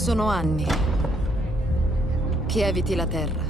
Sono anni che eviti la Terra.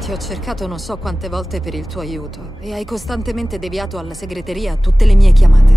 Ti ho cercato non so quante volte per il tuo aiuto e hai costantemente deviato alla segreteria tutte le mie chiamate.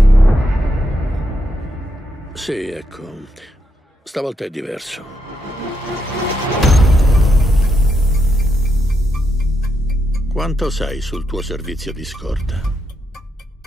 Sì, ecco. Stavolta è diverso. Quanto sai sul tuo servizio di scorta?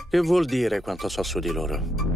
Che vuol dire quanto so su di loro?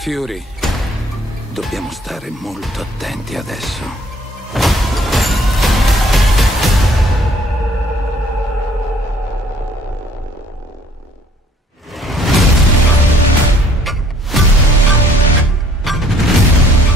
Fury, dobbiamo stare molto attenti adesso.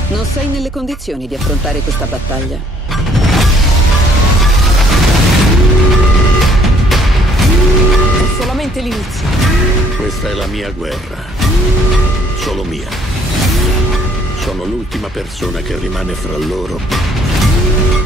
Non sei nelle condizioni di affrontare questa battaglia. È la mia guerra. Solo mia. Sono l'ultima persona che rimane fra loro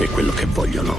e quello che vogliono.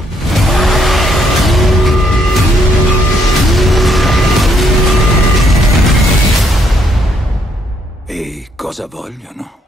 E cosa vogliono?